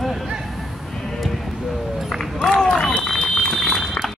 Hey.